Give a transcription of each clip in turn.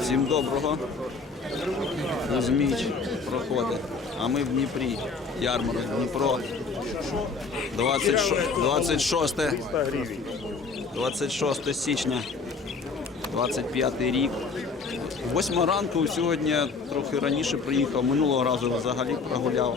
Всім доброго. Кузьміч проходить. А ми в Дніпрі. Ярмарок Дніпро. 26, 26, 26 січня 25 рік. Восьма ранку сьогодні трохи раніше приїхав. Минулого разу взагалі прогуляв.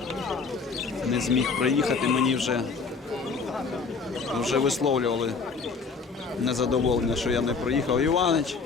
Не зміг приїхати. Мені вже, вже висловлювали незадоволення, що я не приїхав. Іванич.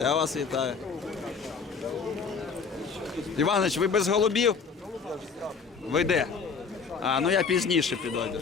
Я вас вітаю. Іванич, ви без голубів? Ви де? А, ну я пізніше підойду.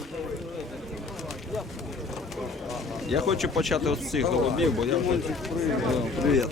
Я хочу почати з цих голубів, бо я вже... О, Привіт.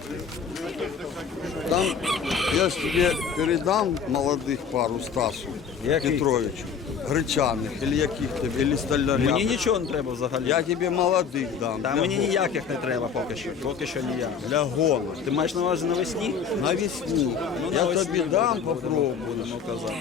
Там я ж тебе передам молодих пару Стасу Петровичу, гречаних, или яких тебе, или столярів. Мені нічого не треба взагалі. Я тебе молодих дам. Та для мені гона. ніяких не треба поки що. Поки що ніяк. Для гона. Ти маєш на увазі навесні? Навесні. Ну, я навесні тобі дам, попробуй. Будемо казати.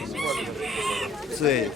Цей.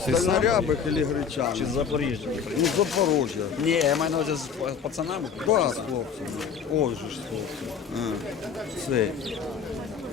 Столярябих или Чи з Запоріжжя? Ну, Запорожжя. Ні, я маю на увазі з пацанами. Да, з хлопцями. Ой же ж хлопці. Цей.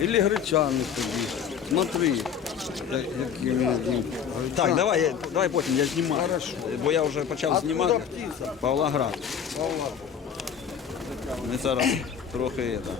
Или гречаних тобі. Смотри, які один. Так, давай, я- давай потім, я знімаю. Хорошо. Бо я вже почав Откуда знімати. птиця? Павлоград. Ми зараз трохи это.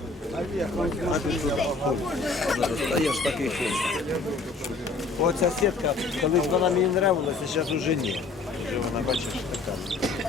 Зараз стаєш такий хочеш. Оця сітка, колись вона мені нравилася, зараз уже ні. Вже вона, бачиш, така.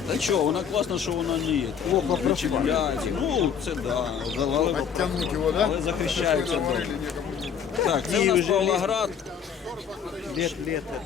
Та чого, вона класна, що вона не є. Плохо причіпляється. Ну, це да. Але, але захищається добре. Так, це у нас Павлоград.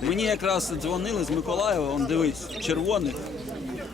Мені якраз дзвонили з Миколаєва, он дивись, червоний.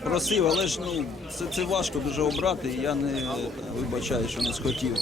Просив, але ж ну це, це важко дуже обрати. і Я не вибачаю, що не схотів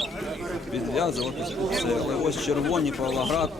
відв'язуватись. Все. Але ось червоні Павлоград.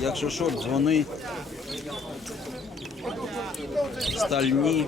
Якщо що, дзвони. Стальні.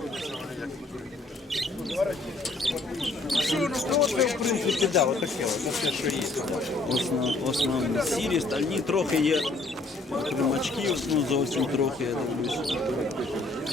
Ну, це, в принципі, да, отаке, от, все, що є. Основ, основні сірі, стальні, трохи є кримачків, ну зовсім трохи, я дивлюсь.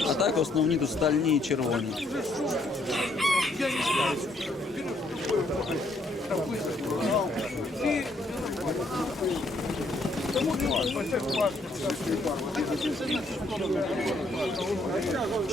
А так основні тут стальні і червоні.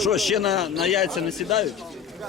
Що, ще на, на яйця не сідають?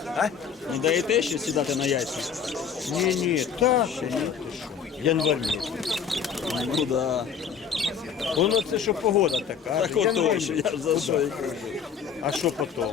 А? Не даєте ще сідати на яйця? Ні, ні, та, ще ні. Январь місяць. Ну да. Воно це що погода така. Так Январь отож, місяць. я за що і кажу. А що потім?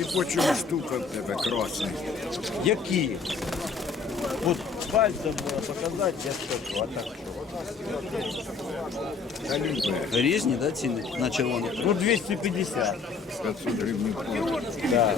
І по чому штука в тебе красна? Які? От пальцем було показати, я скажу, а так що? Різні, да, ціни на червоних? Ну, 250. 500 гривень. Да.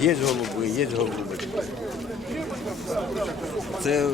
Є голуби, є голуби. Це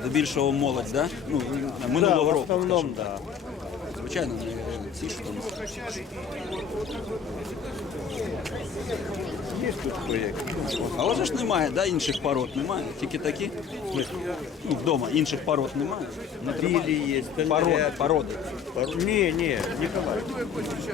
здебільшого молодь, да? Ну, Да, минулого в року. основному, да. Звичайно, не ці що там. Є тут кое А у вас ж немає, да, інших пород немає? Тільки такі? Ну, вдома інших пород немає. Не тримає? Білі є, Породи. Пор- Ні, ні, Ніколай.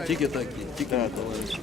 Тільки такі, тільки Миколаївські.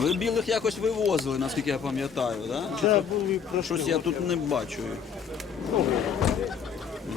Ви білих якось вивозили, наскільки я пам'ятаю, да? Да, були прошлі Щось я тут не бачу.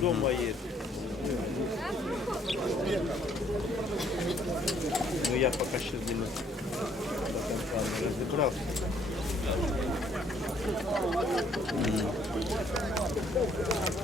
Дома є. Я поки ще з ними до конца не розібрався.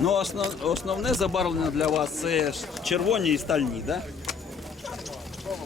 Ну, основ, основне забарвлення для вас це ж червоні і стальні, да?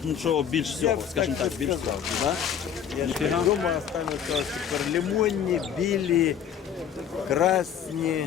Ну, що більш Я всього, скажімо так більш сказав. всього, да? Я ж Ніфіга. вдома остануться тепер лимонні, білі, красні,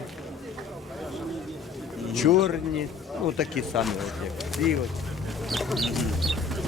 чорні, ну такі самі, от як ці от.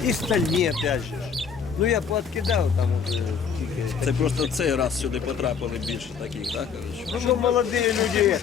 І стальні опять же. Ну я пооткидав там от, е, тільки. Це просто цей раз сюди потрапили більше таких, так? Ну, що молоді люди.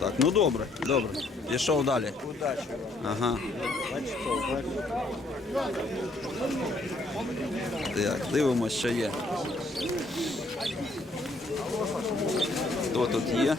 Так, ну добре, добре. Пішов далі. Удачі вам. Ага. Так, дивимось, що є. Хто тут є?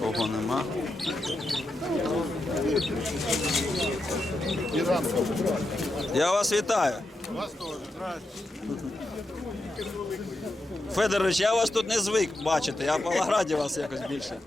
Кого нема? Я вас вітаю. Федорович, я вас тут не звик бачити, я в Павлограді вас якось більше.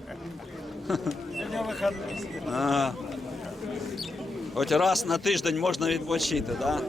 А, Хоч раз на тиждень можна відпочити, так?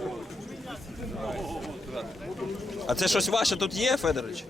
А це щось ваше тут є, Федорович?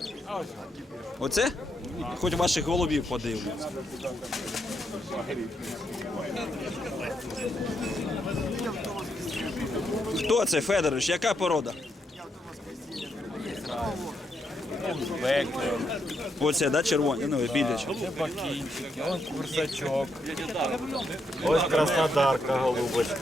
Оце? Хоч ваших голубів подивлюсь. Хто це, Федорович? Яка порода? Оце, да, червоні? Ну, білі. Це бакінчики, он курсачок. Ось краснодарка голубочка.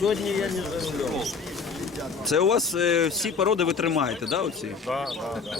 Сьогодні я не заробляв. Це у вас е, всі породи ви тримаєте, да, оці? Да, да, да.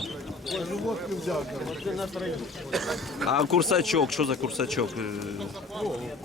А курсачок, що за курсачок? Е,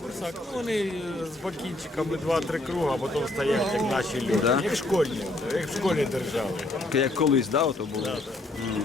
Курсак, вони е, з бакінчиками два-три круга, а потім стоять, як наші люди. Да? Як школьні, як в школі держали. Як колись, да, ото було? М.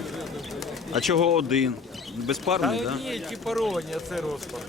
А чого один? Безпарний, да? ні, ті паровані, а це розпад.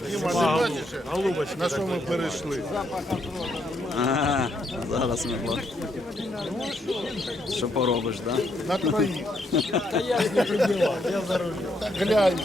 Голубочка. На що ми перейшли? Ага, зараз ми бачимо. Що поробиш, да? На троїх. Та я не прибивав, я за рулем. Глянь.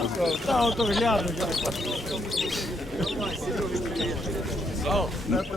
Та ото гляну.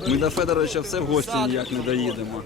Ми до Федоровича все в гості ніяк не доїдемо.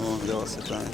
О, для вас вітаю.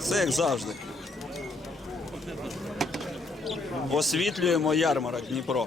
Все як завжди. Освітлюємо ярмарок Дніпро.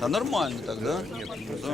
Та нормально так, да? Да.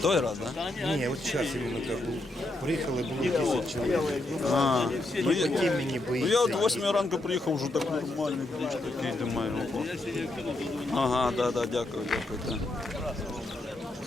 Той раз, да? Ні, от зараз іменно так був. Приїхали, було 10 чоловік. А, ну, я, Такі мені ну, я от 8 ранку приїхав, вже так нормально, більш такий, думаю, ого. Ага, да, да, дякую, дякую. Так.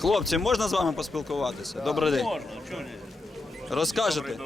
Хлопці, можна з вами поспілкуватися? Добрий день. Можна, чого ні? Розкажете?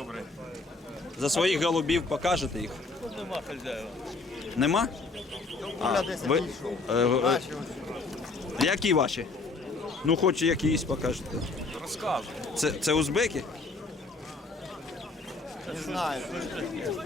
За своїх голубів покажете їх? Тут Нема хазяїва. Нема? А, ви, е, ви- які ваші? Ну, хоч якісь покажете. Розказуй. Це, це узбеки?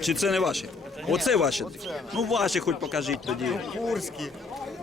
Чи це не ваші? Оце ваші. Ну ваші хоч покажіть тоді. Курські,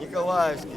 Ніколаївські.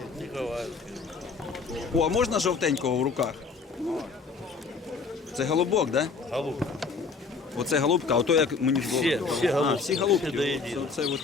О, а можна жовтенького в руках? Це голубок, так? Да? Голубка. Оце голубка, а то як мені було. Всі- всі А, голубки, всі голубки. всі до єдиного. Це, це ви.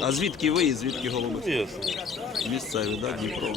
А звідки ви і звідки голуби? Ясно. Місцеві, да, Дніпро.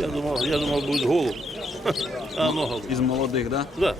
Я думал, я думал, будет голубь. А, ну, голубь. Із молодих, да? Да.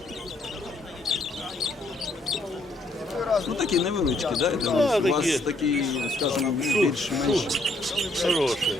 Ну такі невеличкі, да? Я Да, У вас такі. такі, скажімо, більш-менш. Хорошие.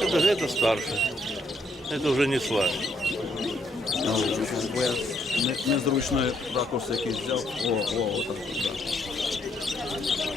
Это, это старше. Это уже не свадьба. А, от, Бо я не- незручно ракурс якийсь взяв. О, о, отак, да.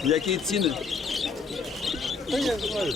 Які ціни? Да я знаю.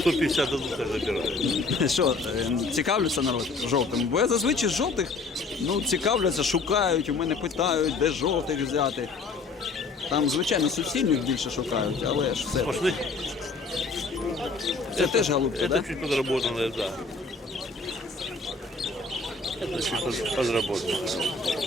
150 дадут, я забираю. Що, е, цікавляться народ жовтим? Бо я зазвичай з жовтих ну, цікавляться, шукають, у мене питають, де жовтих взяти. Там, звичайно, суцільних більше шукають, але ж все. Пошли. Це теж голубки, Это так? чуть подработанное, да. Это чуть под- подработанное.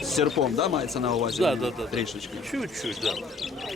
З серпом, да, мається на увазі? Да, да, да. Трішечки. Чуть-чуть, да.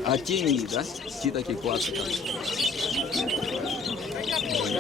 А ті ні, да? Ті такі класика.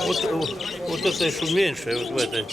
Вот, вот, вот это еще меньше, вот в этой.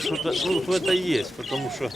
Что-то, ну, вот в это есть, потому что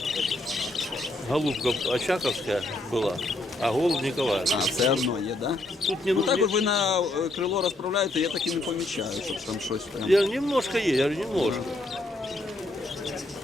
голубка Очаковская была, а голубь Николаев. А, все одно є, да? Тут не, Ну так от ви на е, крило розправляєте, я так і не помічаю, щоб там щось прям. Я немножко есть, я говорю, немножко.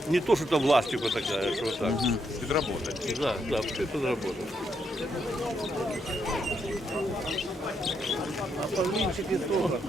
Не то, что там ластика такая, что вот так. Подработать. Да, да, все подработать. А павлинчики тоже.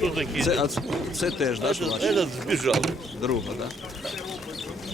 Вот такие. Це, а, це- це теж, да, що этот, ваші? этот сбежал. Друга, да?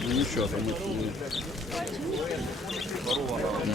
Ну нічого, там ми,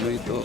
ми то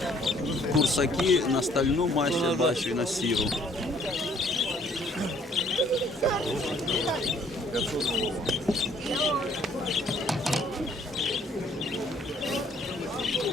курсаки на стальну я бачу, і на сіру.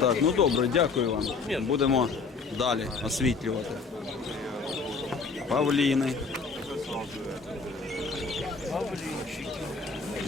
Так, ну добре, дякую вам. Будемо далі освітлювати. Павліни.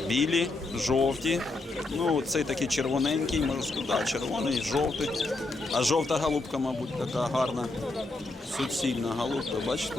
Білі, жовті. Ну, цей такий червоненький, сказати, да, червоний, жовтий. А жовта голубка, мабуть, така гарна, суцільна голубка, бачите?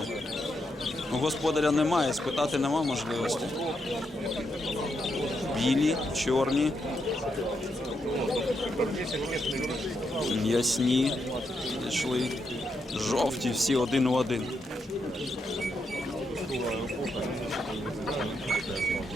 У господаря немає, спитати нема можливості. Білі, чорні. Ясні йшли. Жовті, всі один у один.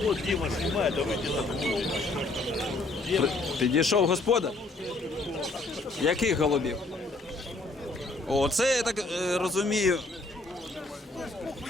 Вот Дима снимает, давайте При- Підійшов господар. Яких голубів? О, це я так е, розумію.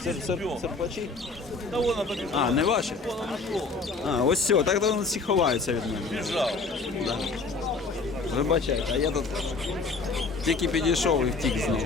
Це, це, серпачі? А, не ваші? А, ось все, так то вони всі ховаються від мене. Бежал. Да. Вибачайте, а я тут тільки підійшов і втік з нього.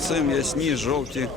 Це м'ясні, жовті.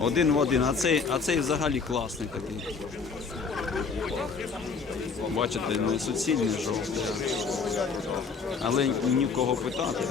Один в один, а цей, а цей взагалі класний такий. Бачите, не суцільний жовтий. Але ні в кого питати.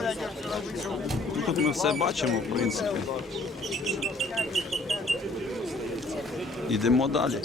Ну, Тут ми все бачимо, в принципі. Йдемо далі.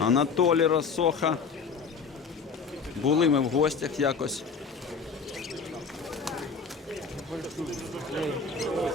Анатолій Росоха. Були ми в гостях якось.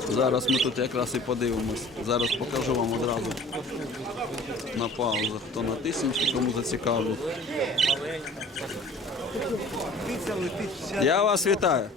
Зараз ми тут якраз і подивимось. Зараз покажу вам одразу на паузу, хто натиснув, кому зацікавлено. Я вас вітаю.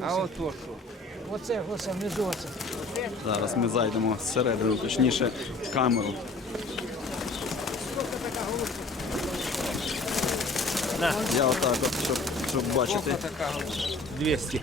А от то що? Оце, оце, внизу оце. Зараз ми зайдемо всередину, точніше в камеру. Я отак, от, щоб, щоб бачити. 200.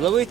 Ловить?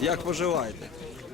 Як поживаєте?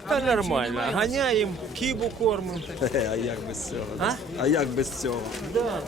Та нормально. Ганяємо, кібу кормимо. А як без цього? А, а як без цього? Да.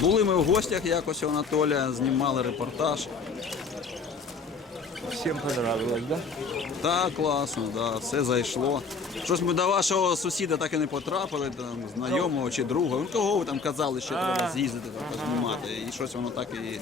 Були ми в гостях якось у Анатолія, знімали репортаж. Всім понравилось, да? Так, класно, да, все зайшло. Щось ми до вашого сусіда так і не потрапили, там, знайомого чи друга. Ну, кого ви там казали, що треба з'їздити там, познімати. І щось воно так і,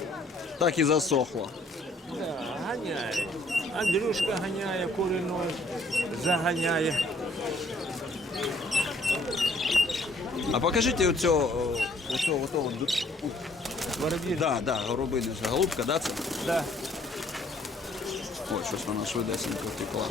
так і засохло. Да, ганяє. Андрюшка ганяє куриной, заганяє. А покажіть оцього, оцього, оцього, Воробій. да, да, горобини ж, голубка, да, це? Да. Ой, щось вона швидесенько втекла.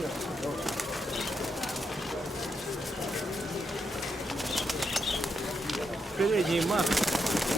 Передній мах.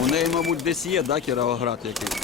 У неї, мабуть, десь є, да, кіровоград якийсь.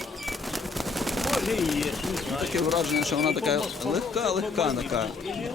Може і є. Таке враження, що вона така легка, легка така.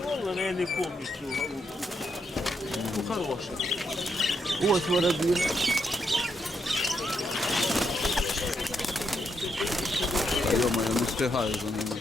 Ловлена, я не пам'ятаю цю голубку. Ну, хороша. Ось воробій. Та йомаю, не встигаю за ними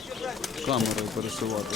камерою пересувати.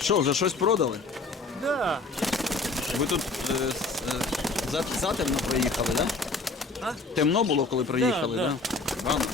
Що, вже щось продали? Да. Ви тут е, е, за, затемно приїхали, так? А? Темно було, коли приїхали, Да, так? Да.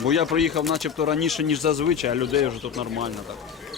Бо я приїхав начебто раніше, ніж зазвичай, а людей вже тут нормально так.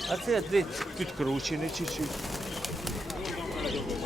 А це десь підкручений чуть-чуть.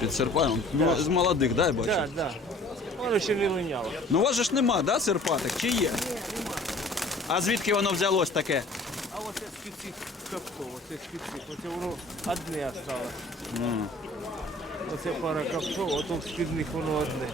Під серпаєм. Ну, з молодих, дай бачу. Так, так. Воно ще не линяло. Ну у вас же ж нема, да, серпатих? Чи є? А звідки воно взялось таке? А оце з цих капков, оце з цих, оце воно одне осталось. Оце пара капков, ото з-під них воно одне.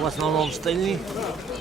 В основному стальні.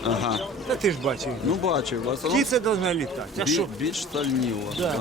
Ага. Та ти ж бачив. Ну бачу, у вас воно Птиця должна літати. А бі- що? більш стальні у вас. Да.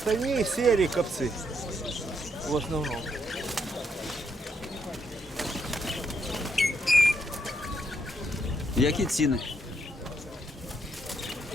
Стальні сірі капці. В основному. Які ціни?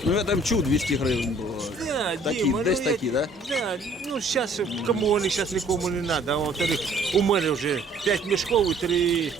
Ну я там чув 200 гривень було. Да, Такі, Дима, десь ну, такі, я- да? Да, ну зараз кому вони зараз нікому не треба. А во-вторых, у мене вже 5 мішків і 3,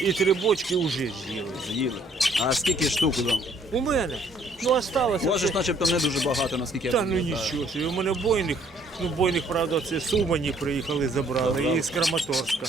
і 3 бочки вже з'їли. З'їли. А скільки штук там? У мене. Ну осталося. У вас же ж начебто не дуже багато, наскільки я Та ну пам'ятаю. нічого, собі. у мене бойних, ну бойних, правда, це з Умані приїхали, забрали, і з Краматорська.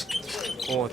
От.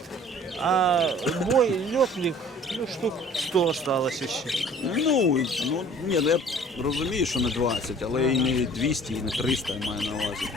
А бой льотних, ну штук 100 осталось ще. Ну, і- ну ні, ну я розумію, що не 20, але і не 200, і не 300 я маю на увазі.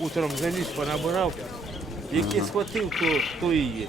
Утром заліз, понабирав. Які схватив, то, то і є.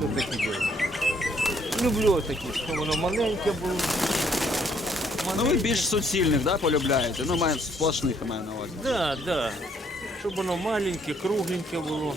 Це такі діла. Люблю такі, що воно маленьке було. Ну ви більш суцільних, да, полюбляєте? Ну, маю сплошних я маю на увазі. Да, да. Щоб воно маленьке, кругленьке було.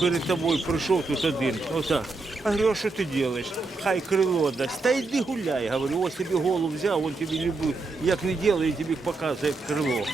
Перед тобою прийшов тут один. Отак. А говорю, а що ти робиш? Хай крило дасть. Та йди гуляй. Говорю, ось тобі голову взяв, він тобі любив. Як не робить, тобі показує крило.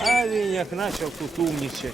А він як почав тут умнічати.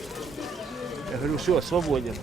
Я говорю, все, свободен.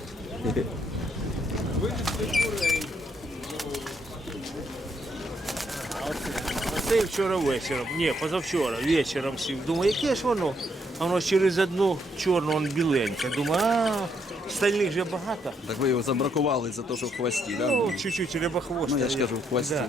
А це вчора вечором. Ні, позавчора вечором сів. Думаю, яке ж воно? А воно через одну чорну, он біленьке. Думаю, а стальних же багато. Так ви його забракували за те, що в хвості, да? Ну, чуть-чуть рябохвост. Ну я ж кажу, в хвості. Да.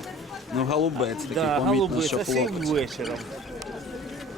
Ну, голубець такий, Да, помітно, голубець, що а сів хлопець. вечором.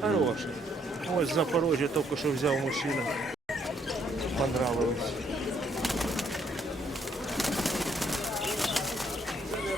Хороший. Ось з Запорожжя тільки що взяв мужчина. Понравилось.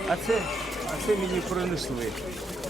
А це, а це мені принесли.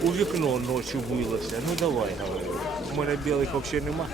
У вікно ночі вилося. Ну давай, говорю. У мене білих взагалі нема.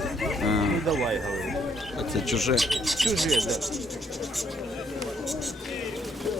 Ну давай, говорю. А Це чуже. Чуже, да.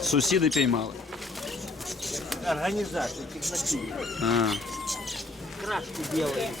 Сусіди піймали. Организация технологии. А, Краску делаем.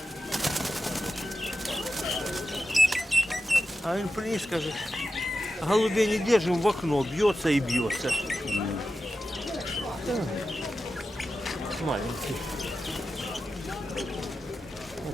А он приніс, каже, голубей не держим в окно, бьется и бьется. Маленький.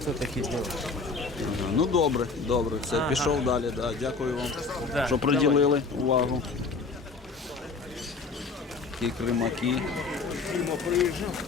Вот такі діла. ага. Ну добре, добре. Все, пішов далі. Да. Дякую вам, Да, що приділили увагу. Ті кримаки. Дима приїжджав.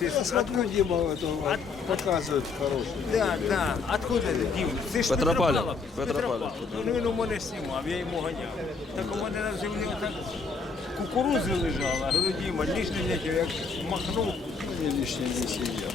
Я смотрю, Дима это показывает хороший. Да, да. Откуда ти, Дім? Ти ж Петропавлів. Петропавлів. Ну він у мене знімав, я йому ганяв. Так у мене на землі так кукурузи лежала. Говорю, Діма, лишнє нічого, як махнув. Не лишний не сидел.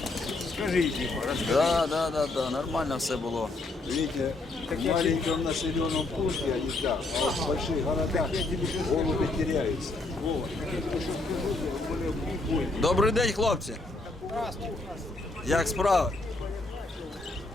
Скажи, Діма, розкажи. Да, да, да, да, нормально все було. Видите, в маленьком населенном пункте они да, а в больших городах голуби теряются. Добрий день, хлопці. Як справи?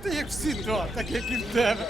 Та як всі, то, так як і в тебе.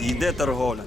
Йде торговля.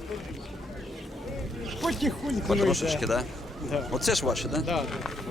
Потихоньку. Потрошечки, так? Да? Да. Оце ж ваші, так? Да? Да.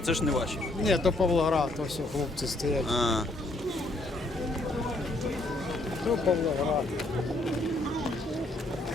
Оце ж не ваші. Ні, то Павлоград, то все хлопці стоять. А, То Павлоград.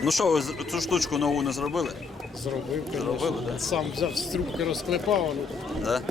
ну що, ви з- цю штучку нову не зробили? Зробив, Зробили, да? Сам взяв струбки розклепав. ну, Да?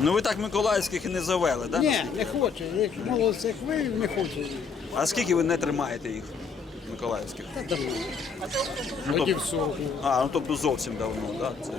Ну ви так миколаївських і не завели, так? Да? Ні, не хоче. Як молодцях вивів, не хоче. А скільки ви не тримаєте їх? Миколаївських? Ну, Тоді тобто- в. А, ну тобто зовсім давно, так? Да? Це,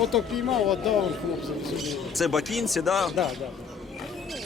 Ото піймав, віддав хлопцям сюди. це бакінці, да? Да, да.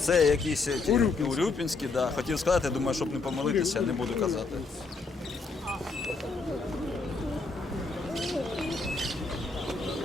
Це якісь ті, Урюпінські. урюпінські, да. Хотів сказати, думаю, щоб не помилитися, не буду казати.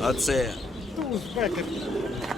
А це. Узбеки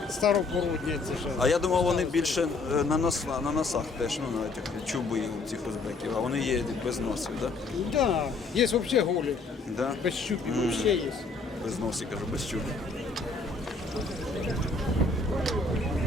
старопородні це ще. А я думав, вони більше е, на, нос, на носах теж, ну, на тих чуби у цих узбеків, а вони є без носів, так? Да, є взагалі голі. Да? Да? Без щупів взагалі є. Без носі, кажу, без чуби.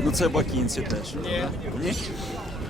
Ну це бакінці теж. Ні. Ні?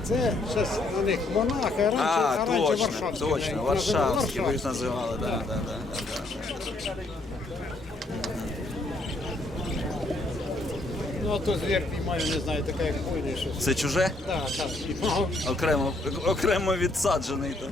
Це зараз на них монахи, а раніше, А, а раніше точно, Варшавські. точно, Варшавські, ви їх називали, да, да, да, да, да. Ну, а то звір піймаю, не знаю, така як пойде, що. Це чуже? Так, так, піймав. Окремо, окремо відсаджений. То.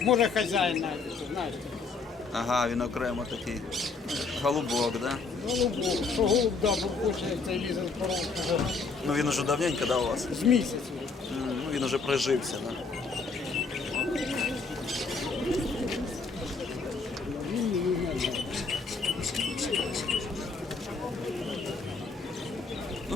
Може хазяїн знайде, знаєш. Ага, він окремо такий. Голубок, да? Голубок, що голуб дав, бо хоче цей лізе з коровки вже Ну він уже давненько, да, у вас? з місяця. М, Ну він уже прижився, да?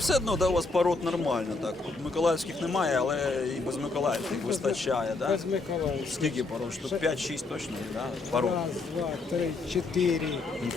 Все одно да, у вас пород нормально. Так. От Миколаївських немає, але і без Миколаївських вистачає. Да? Без Миколаївських. Скільки пород? Штук 5-6 точно є, да? пород. Раз, два, три, чотири.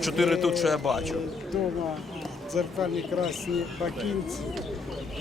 Чотири тут, що я бачу. Дома дзеркальні красні бакінці,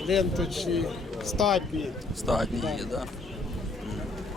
ленточні, статні. Статні є, да?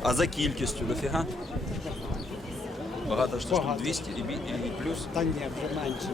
А за кількістю дофіга? Багато штук Багато. 200 і, бі- і плюс. Та ні, вже менше.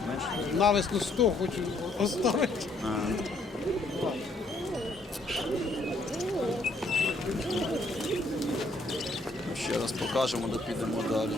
Навесну 100 хочу оставити. Ще раз покажемо, де підемо далі.